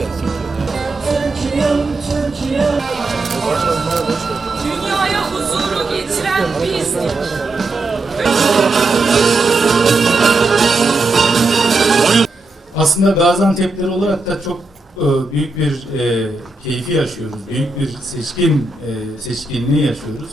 Merci. Dünyaya huzuru getiren biz. Aslında Gaziantep'leri olarak da çok e, büyük bir e, keyfi yaşıyoruz. Büyük bir seçkin e, seçkinliği yaşıyoruz.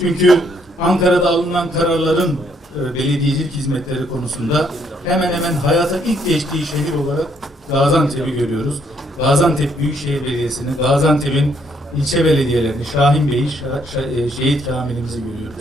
Çünkü Ankara'da alınan kararların e, belediyecilik hizmetleri konusunda hemen hemen hayata ilk geçtiği şehir olarak Gaziantep'i görüyoruz. Gaziantep Büyükşehir Belediyesi'ni, Gaziantep'in ilçe belediyelerini, Şahin Bey'i, e, Şehit Kamil'imizi görüyoruz.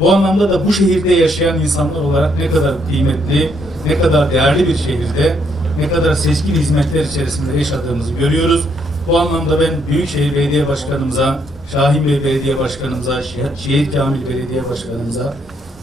Bu anlamda da bu şehirde yaşayan insanlar olarak ne kadar kıymetli, ne kadar değerli bir şehirde, ne kadar seçkin hizmetler içerisinde yaşadığımızı görüyoruz. Bu anlamda ben Büyükşehir Belediye Başkanımıza, Şahin Bey Belediye Başkanımıza, Şeh- Şehit Kamil Belediye Başkanımıza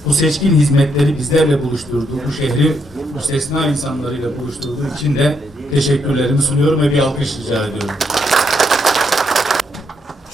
bu seçkin hizmetleri bizlerle buluşturduğu, bu şehri müstesna insanlarıyla buluşturduğu için de teşekkürlerimi sunuyorum ve bir alkış rica ediyorum.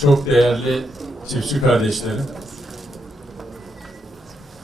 Çok değerli çiftçi kardeşlerim.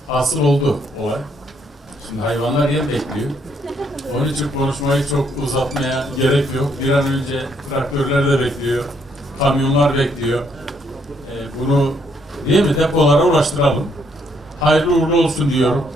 Asıl oldu olay. Şimdi hayvanlar yer bekliyor. Onun için konuşmayı çok uzatmaya gerek yok. Bir an önce traktörler de bekliyor. Kamyonlar bekliyor. Ee, bunu değil mi depolara ulaştıralım. Hayırlı uğurlu olsun diyorum.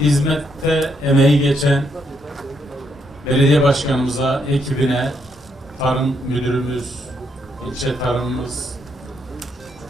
Hizmette emeği geçen belediye başkanımıza, ekibine, tarım müdürümüz, ilçe tarımımız,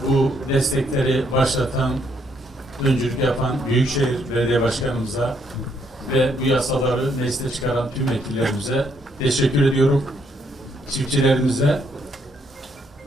bu destekleri başlatan, öncülük yapan Büyükşehir Belediye Başkanımıza ve bu yasaları mecliste çıkaran tüm vekillerimize teşekkür ediyorum. Çiftçilerimize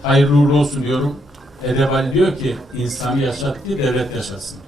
hayırlı uğurlu olsun diyorum. Edebali diyor ki insanı yaşattı devlet yaşasın.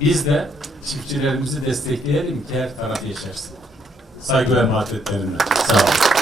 Biz de çiftçilerimizi destekleyelim ki her taraf yaşarsın. Saygı ve muhabbetlerimle. Sağ olun.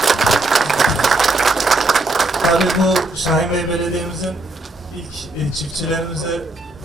Tabii bu Şahin Bey Belediye'mizin ilk e, çiftçilerimize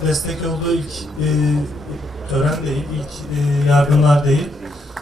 destek olduğu ilk e, tören değil, ilk e, yardımlar değil.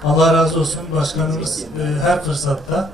Allah razı olsun başkanımız e, her fırsatta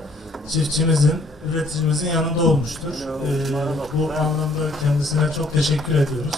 çiftçimizin, üreticimizin yanında olmuştur. E, bu anlamda kendisine çok teşekkür ediyoruz.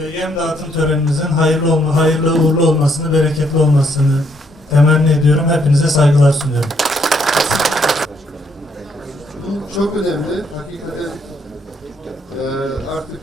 E, yem dağıtım törenimizin hayırlı olma, hayırlı uğurlu olmasını, bereketli olmasını temenni ediyorum. Hepinize saygılar sunuyorum. Bu çok önemli. Hakikaten eee artık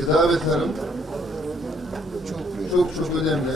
gıda ve tarım çok çok çok önemli.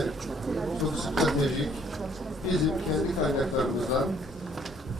Çok stratejik. Bizim kendi kaynaklarımızdan,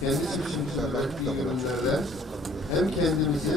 kendi çiftçimizin ürettiği ürünlerden hem kendimizi,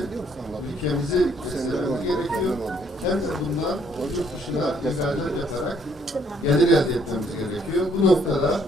ülkemizi beslememiz gerekiyor. Hem de bundan yurt dışına ihracat yaparak gelir elde etmemiz gerekiyor. Bu noktada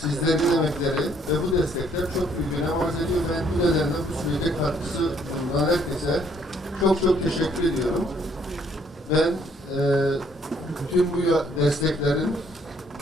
sizlerin emekleri ve bu destekler çok büyük önem arz ediyor. Ben bu nedenle bu sürece katkısı bulunan herkese çok çok teşekkür ediyorum. Ben e, bütün bu desteklerin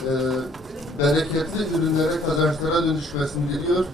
e, bereketli ürünlere, kazançlara dönüşmesini diliyor.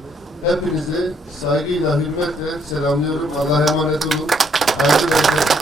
Hepinizi saygıyla, hürmetle selamlıyorum. Allah'a emanet olun. Hayırlı diliyorum.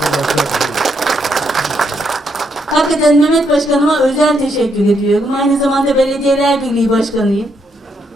Hakikaten Mehmet Başkanıma özel teşekkür ediyorum. Aynı zamanda Belediyeler Birliği Başkanıyım.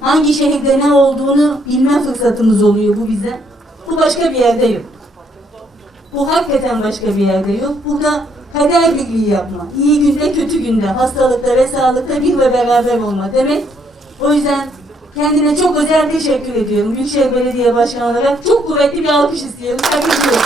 Hangi şehirde ne olduğunu bilme fırsatımız oluyor bu bize. Bu başka bir yerde yok. Bu hakikaten başka bir yerde yok. Burada kader birliği yapma. İyi günde kötü günde, hastalıkta ve sağlıkta bir ve beraber olma demek. O yüzden kendine çok özel teşekkür ediyorum. Büyükşehir Belediye Başkanı olarak çok kuvvetli bir alkış istiyorum. Hak ediyorsunuz.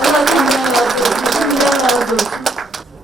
Allah kendinden razı olsun. Kendinden razı olsun.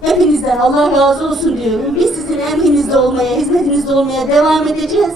Hepinizden Allah razı olsun diyorum. Biz sizin emrinizde olmaya, hizmetinizde olmaya devam edeceğiz.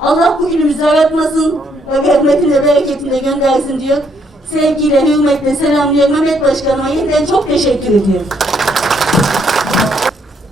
Allah bugünümüzü aratmasın ve rahmetine, bereketine göndersin diyor. Sevgiyle, hürmetle selamlıyorum. Mehmet Başkanıma yeniden çok teşekkür ediyorum.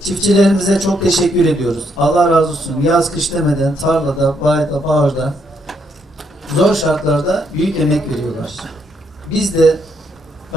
Çiftçilerimize çok teşekkür ediyoruz. Allah razı olsun. Yaz kış demeden tarlada, bayda, bağırda zor şartlarda büyük emek veriyorlar. Biz de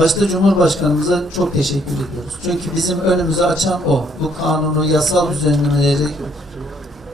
başta Cumhurbaşkanımıza çok teşekkür ediyoruz. Çünkü bizim önümüzü açan o. Bu kanunu, yasal düzenlemeleri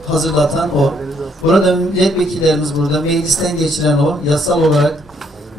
hazırlatan o. Burada milletvekillerimiz burada, meclisten geçiren o. Yasal olarak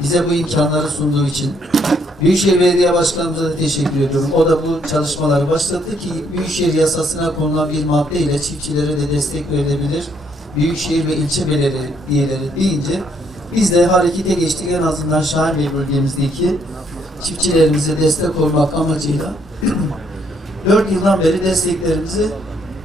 bize bu imkanları sunduğu için. Büyükşehir Belediye Başkanımıza da teşekkür ediyorum. O da bu çalışmaları başlattı ki Büyükşehir yasasına konulan bir madde ile çiftçilere de destek verilebilir. Büyükşehir ve ilçe belediyeleri deyince biz de harekete geçtik en azından Şahin Bey bölgemizdeki çiftçilerimize destek olmak amacıyla 4 yıldan beri desteklerimizi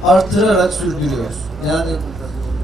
artırarak sürdürüyoruz. Yani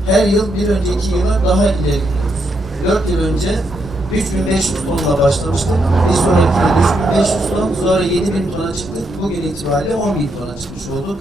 her yıl bir önceki yıla daha ileri gidiyoruz. 4 yıl önce 3500 tonla başlamıştık. Bir sonraki yıl 3500 ton, sonra 7000 tona çıktık. Bugün itibariyle 10.000 tona çıkmış olduk.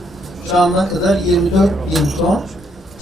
Şu ana kadar 24 bin ton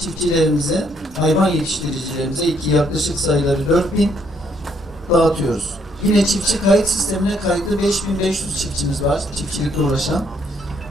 çiftçilerimize, hayvan yetiştiricilerimize iki yaklaşık sayıları 4000 dağıtıyoruz. Yine çiftçi kayıt sistemine kayıtlı 5500 çiftçimiz var, çiftçilikle uğraşan.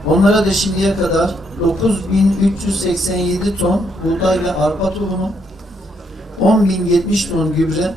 Onlara da şimdiye kadar 9387 ton buğday ve arpa tohumu, 10.070 ton gübre,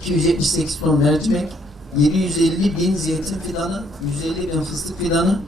278 ton mercimek, 750 bin zeytin fidanı, 150 bin fıstık fidanı,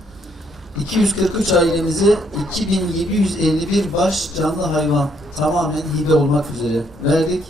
243 ailemize 2751 baş canlı hayvan tamamen hibe olmak üzere verdik.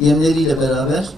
Yemleriyle beraber.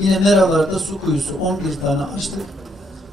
Yine meralarda su kuyusu 11 tane açtık.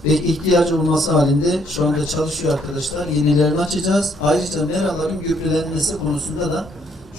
Ve ihtiyaç olması halinde şu anda çalışıyor arkadaşlar. Yenilerini açacağız. Ayrıca meraların gübrelenmesi konusunda da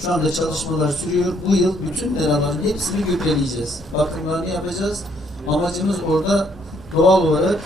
şu anda çalışmalar sürüyor. Bu yıl bütün meraların hepsini gübreleyeceğiz. Bakımlarını yapacağız. Amacımız orada doğal olarak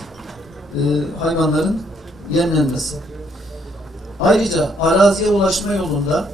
e, hayvanların yemlenmesi. Ayrıca araziye ulaşma yolunda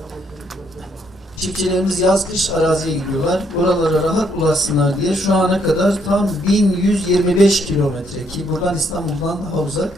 çiftçilerimiz yaz kış araziye gidiyorlar. Oralara rahat ulaşsınlar diye şu ana kadar tam 1125 kilometre ki buradan İstanbul'dan daha uzak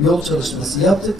yol çalışması yaptık.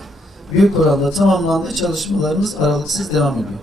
Büyük oranda tamamlandı. Çalışmalarımız aralıksız devam ediyor.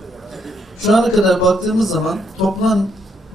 Şu ana kadar baktığımız zaman toplam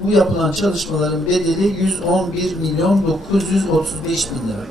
bu yapılan çalışmaların bedeli 111 milyon 935 bin lira.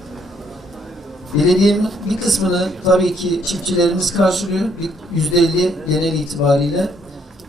Belediyenin bir kısmını tabii ki çiftçilerimiz karşılıyor. Yüzde elli genel itibariyle.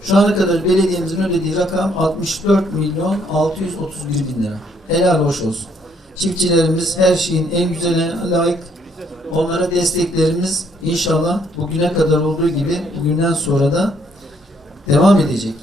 Şu ana kadar belediyemizin ödediği rakam 64 milyon 631 bin lira. Helal hoş olsun. Çiftçilerimiz her şeyin en güzeline layık. Onlara desteklerimiz inşallah bugüne kadar olduğu gibi bugünden sonra da devam edecek.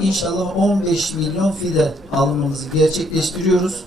İnşallah 15 milyon fide alımımızı gerçekleştiriyoruz.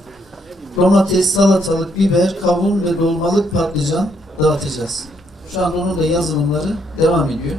Domates, salatalık, biber, kavun ve dolmalık patlıcan dağıtacağız. Şu anda onun da yazılımları devam ediyor.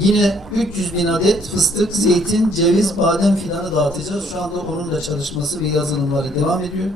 Yine 300 bin adet fıstık, zeytin, ceviz, badem fidanı dağıtacağız. Şu anda onun da çalışması ve yazılımları devam ediyor.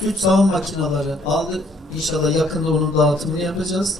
Süt sağım makineleri aldık. İnşallah yakında onun dağıtımını yapacağız.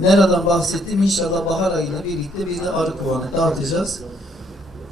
Mera'dan bahsettim. İnşallah bahar ayıyla birlikte bir de arı kovanı dağıtacağız.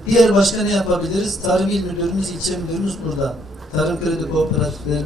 Diğer başka ne yapabiliriz? Tarım İl Müdürümüz, ilçe müdürümüz burada. Tarım Kredi Kooperatifleri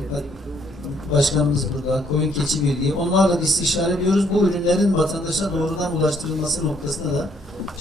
Başkanımız burada. Koyun Keçi Birliği. Onlarla da istişare ediyoruz. Bu ürünlerin vatandaşa doğrudan ulaştırılması noktasında da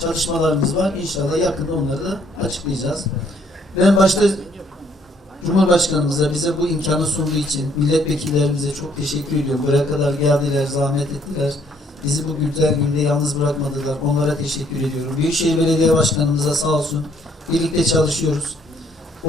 çalışmalarımız var. İnşallah yakında onları da açıklayacağız. Ben başta Cumhurbaşkanımıza bize bu imkanı sunduğu için milletvekillerimize çok teşekkür ediyorum. Buraya kadar geldiler, zahmet ettiler. Bizi bu güzel günde yalnız bırakmadılar. Onlara teşekkür ediyorum. Büyükşehir Belediye Başkanımıza sağ olsun. Birlikte çalışıyoruz.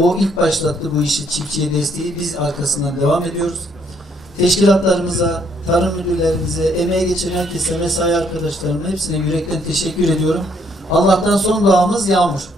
O ilk başlattı bu işi çiftçiye desteği. Biz arkasından devam ediyoruz. Teşkilatlarımıza, tarım müdürlerimize, emeği geçen herkese, mesai arkadaşlarıma hepsine yürekten teşekkür ediyorum. Allah'tan son duamız yağmur.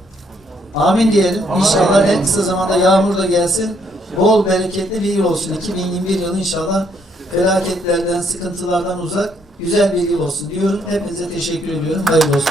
Amin diyelim. İnşallah en kısa zamanda yağmur da gelsin. Bol bereketli bir yıl olsun. 2021 yılı inşallah felaketlerden, sıkıntılardan uzak güzel bir yıl olsun diyorum. Hepinize teşekkür ediyorum. Hayırlı olsun.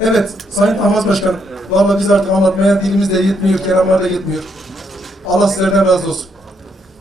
Evet, Sayın Tahmaz Başkanım. Vallahi biz artık anlatmaya dilimiz de yetmiyor, kelamlar da yetmiyor. Allah sizlerden razı olsun.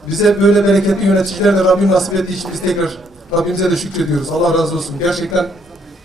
Bize böyle bereketli yöneticiler de Rabbim nasip ettiği için biz tekrar Rabbimize de şükrediyoruz. Allah razı olsun. Gerçekten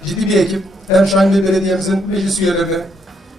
ciddi bir ekip. Hem Şahin Bey Belediye'mizin meclis üyelerine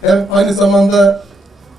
hem aynı zamanda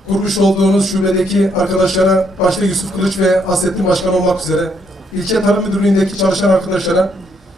kurmuş olduğunuz şubedeki arkadaşlara, başta Yusuf Kılıç ve Hasrettin Başkan olmak üzere, ilçe tarım müdürlüğündeki çalışan arkadaşlara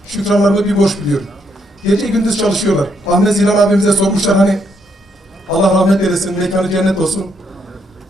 şükranlarımı bir borç biliyorum. Gece gündüz çalışıyorlar. Ahmet Zilan abimize sormuşlar hani Allah rahmet eylesin, mekanı cennet olsun.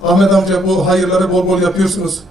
Ahmet amca bu hayırları bol bol yapıyorsunuz.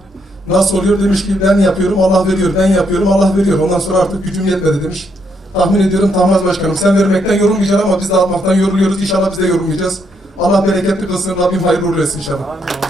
Nasıl oluyor demiş ki ben yapıyorum Allah veriyor, ben yapıyorum Allah veriyor. Ondan sonra artık gücüm yetmedi demiş. Tahmin ediyorum Tahmaz Başkanım sen vermekten yorulmayacaksın ama biz dağıtmaktan yoruluyoruz. İnşallah biz de yorulmayacağız. Allah bereketli kılsın, Rabbim hayırlı uğurlu etsin inşallah.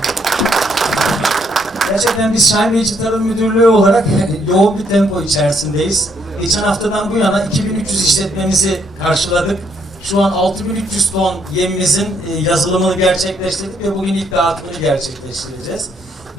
Gerçekten biz Şahin Beyci Tarım Müdürlüğü olarak yoğun bir tempo içerisindeyiz. Geçen haftadan bu yana 2300 işletmemizi karşıladık. Şu an 6300 ton yemimizin e, yazılımını gerçekleştirdik ve bugün ilk dağıtımını gerçekleştireceğiz.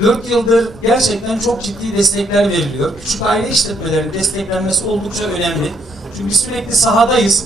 4 yıldır gerçekten çok ciddi destekler veriliyor. Küçük aile işletmelerin desteklenmesi oldukça önemli. Çünkü sürekli sahadayız.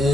Ee,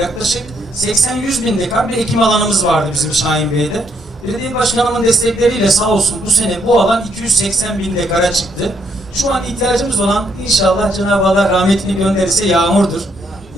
yaklaşık 80-100 bin dekar bir ekim alanımız vardı bizim Şahin Bey'de. Belediye başkanımın destekleriyle sağ olsun bu sene bu alan 280 bin dekara çıktı. Şu an ihtiyacımız olan inşallah Cenab-ı Allah rahmetini gönderirse yağmurdur.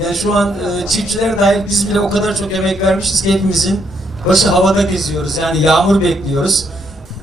Yani şu an e, çiftçiler dahil biz bile o kadar çok emek vermişiz ki hepimizin başı havada geziyoruz. Yani yağmur bekliyoruz.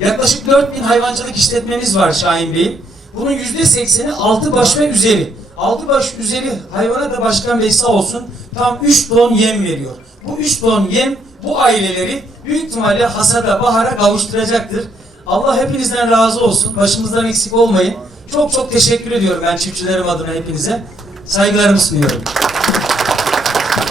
Yaklaşık 4000 hayvancılık işletmemiz var Şahin Bey'in. Bunun %80'i altı baş ve üzeri. Altı baş üzeri hayvana da başkan bey sağ olsun tam 3 ton yem veriyor. Bu 3 ton yem bu aileleri büyük ihtimalle hasada, bahara kavuşturacaktır. Allah hepinizden razı olsun. Başımızdan eksik olmayın. Çok çok teşekkür ediyorum ben çiftçilerim adına hepinize. Saygılarımı sunuyorum.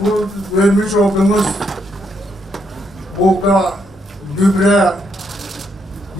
bu vermiş olduğumuz buğda, gübre,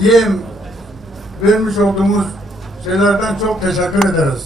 yem vermiş olduğumuz şeylerden çok teşekkür ederiz.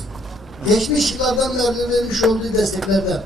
geçmiş yıllardan beri vermiş olduğu desteklerden,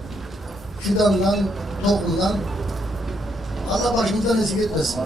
fidandan, tohumdan Allah başımızdan eksik etmesin.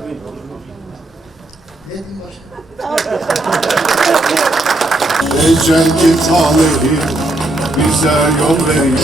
Ne diyeyim başka? Ecel bize yol verin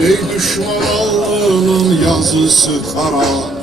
Ey düşman alnının yazısı kara